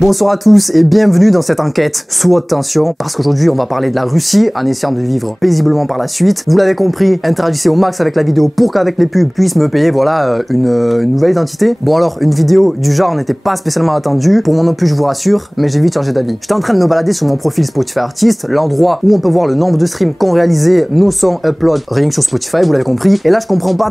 Bonsoir à tous et bienvenue dans cette enquête sous haute tension parce qu'aujourd'hui on va parler de la Russie en essayant de vivre paisiblement par la suite. Vous l'avez compris, interagissez au max avec la vidéo pour qu'avec les pubs puissent me payer voilà euh, une, une, nouvelle identité. Bon alors une vidéo du genre n'était pas spécialement attendue, pour moi non plus je vous rassure, mais j'ai vite changé d'avis. J'étais en train de me balader sur mon profil Spotify Artist, l'endroit où on peut voir le nombre de streams qu'ont réalisé nos sons upload rien que sur Spotify, vous l'avez compris. Et là je comprends pas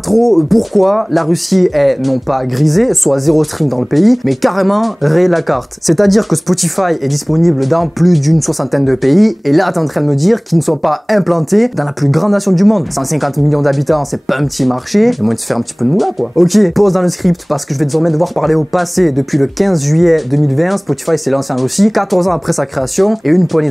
trop pourquoi la Russie est non pas grisée, soit zéro stream dans le pays, mais carrément rayée la carte. C'est-à-dire que Spotify est disponible dans plus d'une soixantaine de pays, et là, tu es en train de me dire qu'ils ne sont pas implantés dans la plus grande nation du monde. 150 millions d'habitants, c'est pas un petit marché, il moins de se faire un petit peu de moula, quoi. Ok, pause dans le script, parce que je vais désormais devoir parler au passé. Depuis le 15 juillet 2020, Spotify s'est lancé en Russie, 14 ans après sa création, et une poignée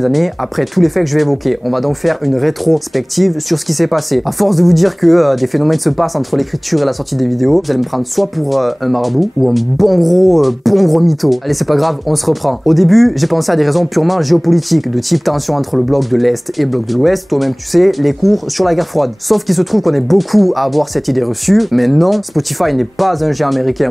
d'années après tous les faits que je vais évoquer. On va donc faire une rétrospective sur ce qui s'est passé. À force de vous dire que euh, des phénomènes se passent entre l'écriture et la sortie des vidéos, vous allez me prendre soit pour euh, un marabout, ou un bon gros, euh, bon gros mytho. Allez, c'est pas grave, on se reprend au début, j'ai pensé à des raisons purement géopolitiques, de type tension entre le bloc de l'Est et le bloc de l'Ouest, toi-même tu sais, les cours sur la guerre froide. Sauf qu'il se trouve qu'on est beaucoup à avoir cette idée reçue, mais non, Spotify n'est pas un géant américain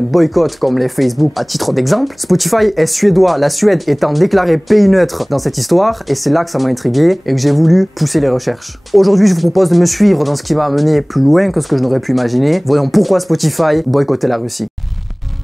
boycott comme les Facebook à titre d'exemple. Spotify est suédois, la Suède étant déclarée pays neutre dans cette histoire, et c'est là que ça m'a intrigué et que j'ai voulu pousser les recherches. Aujourd'hui, je vous propose de me suivre dans ce qui va amener plus loin que ce que je n'aurais pu imaginer. Voyons pourquoi Spotify boycottait la Russie.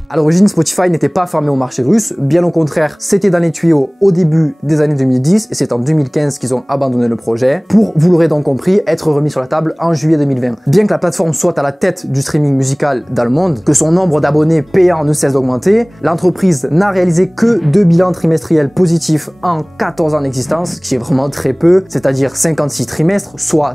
À l'origine, Spotify n'était pas fermé au marché russe, bien au contraire, c'était dans les tuyaux au début des années 2010 et c'est en 2015 qu'ils ont abandonné le projet pour, vous l'aurez donc compris, être remis sur la table en juillet 2020. Bien que la plateforme soit à la tête du streaming musical dans le monde, que son nombre d'abonnés payants ne cesse d'augmenter, l'entreprise n'a réalisé que deux bilans trimestriels positifs en 14 ans d'existence, ce qui est vraiment très peu, c'est-à-dire 56 trimestres, soit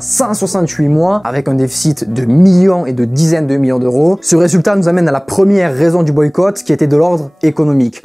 168 mois, avec un déficit de millions et de dizaines de millions d'euros. Ce résultat nous amène à la première raison du boycott qui était de l'ordre économique.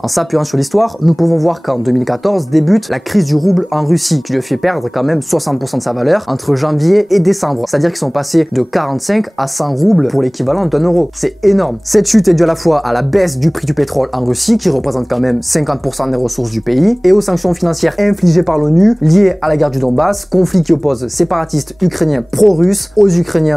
En s'appuyant sur l'histoire, nous pouvons voir qu'en 2014 débute la crise du rouble en Russie, qui lui fait perdre quand même 60% de sa valeur entre janvier et décembre. C'est-à-dire qu'ils sont passés de 45 à 100 roubles pour l'équivalent d'un euro. C'est énorme. Cette chute est due à la fois à la baisse du prix du pétrole en Russie, qui représente quand même 50% des ressources du pays, et aux sanctions financières infligées par l'ONU liées à la guerre du Donbass, conflit qui oppose séparatistes ukrainiens pro-russes aux Ukrainiens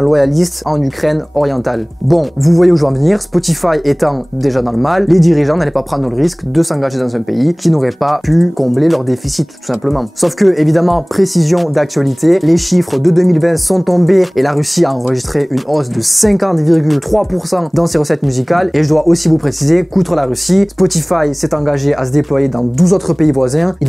loyalistes en Ukraine orientale. Bon, vous voyez où je veux en venir, Spotify étant déjà dans le mal, les dirigeants n'allaient pas prendre le risque de s'engager dans un pays qui n'aurait pas pu combler leur déficit tout simplement. Sauf que évidemment, précision d'actualité, les chiffres de 2020 sont tombés et la Russie a enregistré une hausse de 50,3% dans ses recettes musicales et je dois aussi vous préciser qu'outre la Russie, Spotify s'est engagé à se déployer dans 12 autres pays voisins. Ils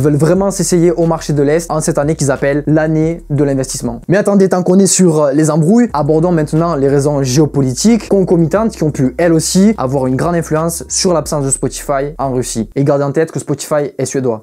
veulent vraiment s'essayer au marché de l'Est en cette année qu'ils appellent l'année de l'investissement. Mais attendez, tant qu'on est sur les embrouilles, abordons maintenant les raisons géopolitiques concomitantes qui ont pu elles aussi avoir une grande influence sur l'absence de Spotify en Russie. Et gardez en tête que Spotify est suédois.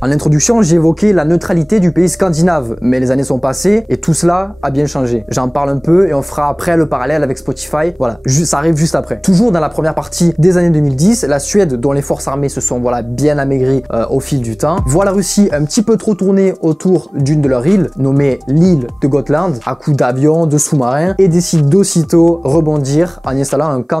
En introduction, évoqué la neutralité du pays scandinave, mais les années sont passées et tout cela a bien changé. J'en parle un peu et on fera après le parallèle avec Spotify. Voilà, ça arrive juste après. Toujours dans la première partie des années 2010, la Suède, dont les forces armées se sont voilà bien amaigries euh, au fil du temps, voit la Russie un petit peu trop tourner autour d'une de leurs îles, nommée l'île de Gotland, à coups d'avions, de sous-marins, et décide d'aussitôt rebondir en installant un camp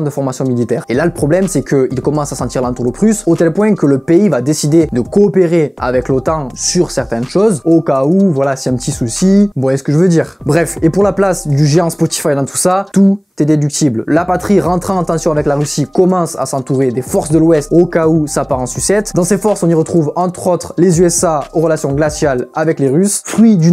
de formation militaire. Et là, le problème, c'est qu'il commence à sentir l'entourloupe russe, au tel point que le pays va décider de coopérer avec avec l'OTAN sur certaines choses, au cas où, voilà, s'il y a un petit souci, vous voyez ce que je veux dire? Bref, et pour la place du géant Spotify dans tout ça, tout déductible. La patrie rentrant en tension avec la Russie commence à s'entourer des forces de l'Ouest au cas où ça part en sucette. Dans ces forces, on y retrouve entre autres les USA aux relations glaciales avec les Russes. Fruit du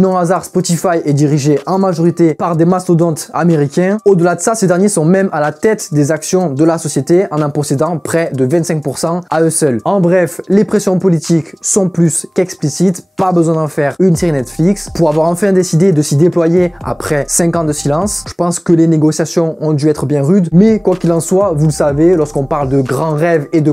non-hasard, Spotify est dirigé en majorité par des mastodontes américains. Au-delà de ça, ces derniers sont même à la tête des actions de la société en en possédant près de 25% à eux seuls. En bref, les pressions politiques sont plus qu'explicites, pas besoin d'en faire une série Netflix. Pour avoir enfin décidé de s'y déployer après 5 ans de silence, je pense que les négociations ont dû être bien rudes, mais quoi qu'il en soit, vous le savez, lorsqu'on parle de grands rêves et de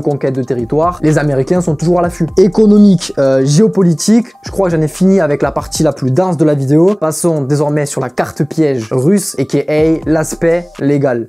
conquête de territoire, les Américains sont toujours à l'affût. Économique, euh, géopolitique, je crois que j'en ai fini avec la partie la plus dense de la vidéo. Passons désormais sur la carte piège russe, et qui est l'aspect légal.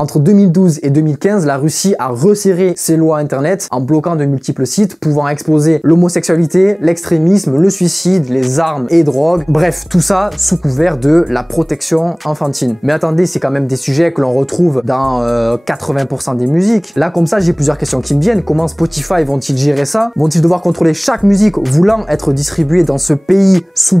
Entre 2012 et 2015, la Russie a resserré ses lois Internet en bloquant de multiples sites pouvant exposer l'homosexualité, l'extrémisme, le suicide, les armes et drogues. Bref, tout ça sous couvert de la protection enfantine. Mais attendez, c'est quand même des sujets que l'on retrouve dans 80% euh, des musiques. Là, comme ça, j'ai plusieurs questions qui me viennent. Comment Spotify vont-ils gérer ça? Vont-ils devoir contrôler chaque musique voulant être distribuée dans ce pays sous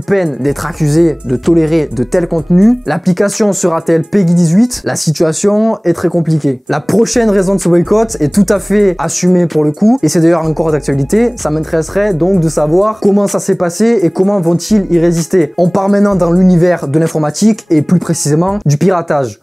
peine d'être accusé de tolérer de tels contenus? L'application sera-t-elle Peggy 18 La situation est très compliqué. La prochaine raison de ce boycott est tout à fait assumée pour le coup, et c'est d'ailleurs encore d'actualité. Ça m'intéresserait donc de savoir comment ça s'est passé et comment vont-ils y résister. On part maintenant dans l'univers de l'informatique et plus précisément du piratage.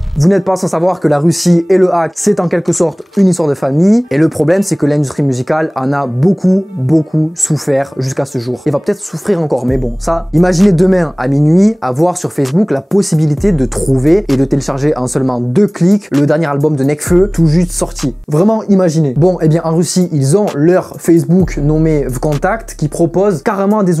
Vous n'êtes pas sans savoir que la Russie et le hack, c'est en quelque sorte une histoire de famille. Et le problème, c'est que l'industrie musicale en a beaucoup, beaucoup souffert jusqu'à ce jour. Et va peut-être souffrir encore, mais bon, ça, imaginez demain à minuit avoir sur Facebook la possibilité de trouver et de télécharger en seulement deux clics le dernier album de Nekfeu tout juste sorti. Vraiment, imaginez. Bon, eh bien, en Russie, ils ont leur Facebook nommé Vcontact qui propose carrément des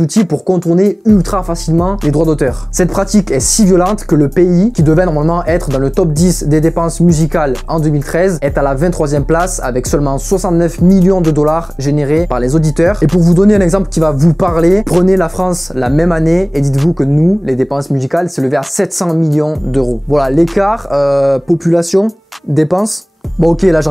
outils pour contourner ultra facilement les droits d'auteur. Cette pratique est si violente que le pays, qui devait normalement être dans le top 10 des dépenses musicales en 2013 est à la 23e place avec seulement 69 millions de dollars générés par les auditeurs. Et pour vous donner un exemple qui va vous parler, prenez la France la même année et dites-vous que nous, les dépenses musicales, c'est levé à 700 millions d'euros. Voilà, l'écart euh, population, dépenses, Bon ok, là j'en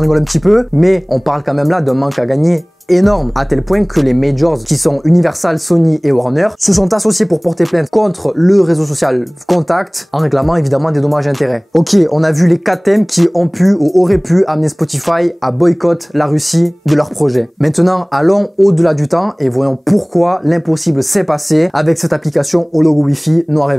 rigole un petit peu, mais on parle quand même là d'un manque à gagner énorme à tel point que les majors qui sont Universal, Sony et Warner se sont associés pour porter plainte contre le réseau social Contact en réclamant évidemment des dommages et intérêts. Ok, on a vu les quatre thèmes qui ont pu ou auraient pu amener Spotify à boycott la Russie de leur projet. Maintenant, allons au-delà du temps et voyons pourquoi l'impossible s'est passé avec cette application au logo Wi-Fi noir et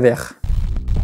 vert.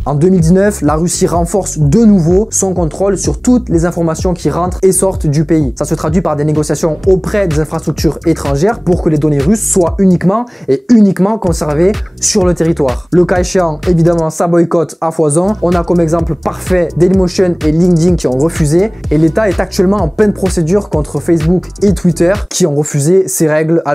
En 2019, la Russie renforce de nouveau son contrôle sur toutes les informations qui rentrent et sortent du pays. Ça se traduit par des négociations auprès des infrastructures étrangères pour que les données russes soient uniquement et uniquement conservées sur le territoire. Le cas échéant, évidemment, ça boycotte à foison. On a comme exemple parfait Dailymotion et LinkedIn qui ont refusé et l'État est actuellement en pleine procédure contre Facebook et Twitter qui ont refusé ces règles à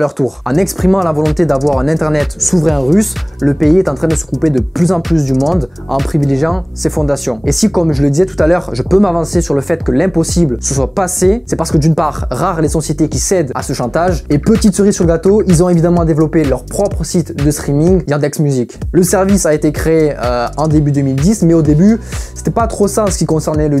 leur tour. En exprimant la volonté d'avoir un Internet souverain russe, le pays est en train de se couper de plus en plus du monde en privilégiant ses fondations. Et si, comme je le disais tout à l'heure, je peux m'avancer sur le fait que l'impossible se soit passé, c'est parce que d'une part, rares les sociétés qui cèdent à ce chantage, et petite cerise sur le gâteau, ils ont évidemment développé leur propre site de streaming, Yandex Music. Le service a été créé euh, en début 2010, mais au début, c'était pas trop ça en ce qui concernait le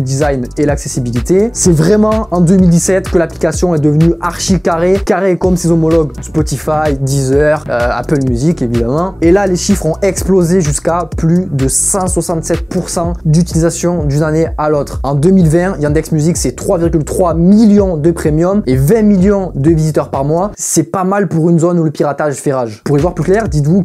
design et l'accessibilité. C'est vraiment en 2017 que l'application est devenue archi carré, carré comme ses homologues Spotify, Deezer, euh, Apple Music évidemment. Et là, les chiffres ont explosé jusqu'à plus de 500 67% d'utilisation d'une année à l'autre. En 2020, Yandex Music, c'est 3,3 millions de premium et 20 millions de visiteurs par mois. C'est pas mal pour une zone où le piratage fait rage. Pour y voir plus clair, dites-vous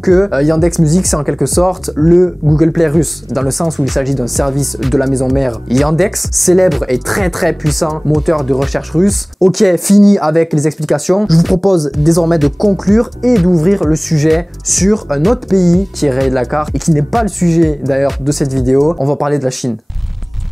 que euh, Yandex Music, c'est en quelque sorte le Google Play russe, dans le sens où il s'agit d'un service de la maison mère Yandex, célèbre et très très puissant moteur de recherche russe. Ok, fini avec les explications. Je vous propose désormais de conclure et d'ouvrir le sujet sur un autre pays qui est rayé de la carte et qui n'est pas le sujet de cette vidéo, on va parler de la Chine.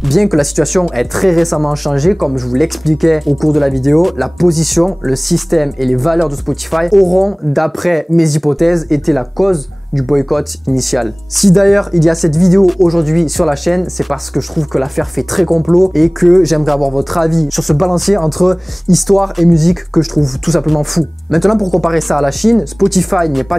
Bien que la situation ait très récemment changé, comme je vous l'expliquais au cours de la vidéo, la position, le système et les valeurs de Spotify auront, d'après mes hypothèses, été la cause du boycott initial. Si d'ailleurs il y a cette vidéo aujourd'hui sur la chaîne, c'est parce que je trouve que l'affaire fait très complot et que j'aimerais avoir votre avis sur ce balancier entre histoire et musique que je trouve tout simplement fou. Maintenant pour comparer ça à la Chine, Spotify n'est pas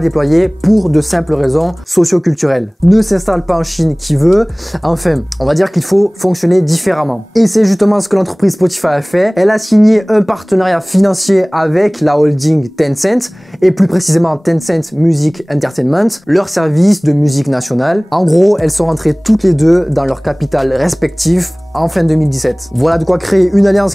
déployé pour de simples raisons socio-culturelles. Ne s'installe pas en Chine qui veut. Enfin, on va dire qu'il faut fonctionner différemment. Et c'est justement ce que l'entreprise Spotify a fait. Elle a signé un partenariat financier avec la holding Tencent et plus précisément Tencent Music Entertainment leur service de musique nationale. En gros, elles sont rentrées toutes les deux dans leur capital respectif en fin 2017. Voilà de quoi créer une alliance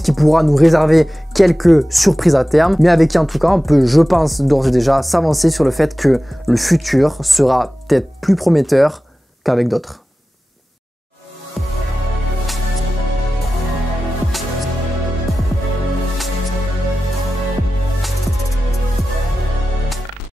qui pourra nous réserver quelques surprises à terme, mais avec qui en tout cas on peut, je pense, d'ores et déjà s'avancer sur le fait que le futur sera peut-être plus prometteur qu'avec d'autres.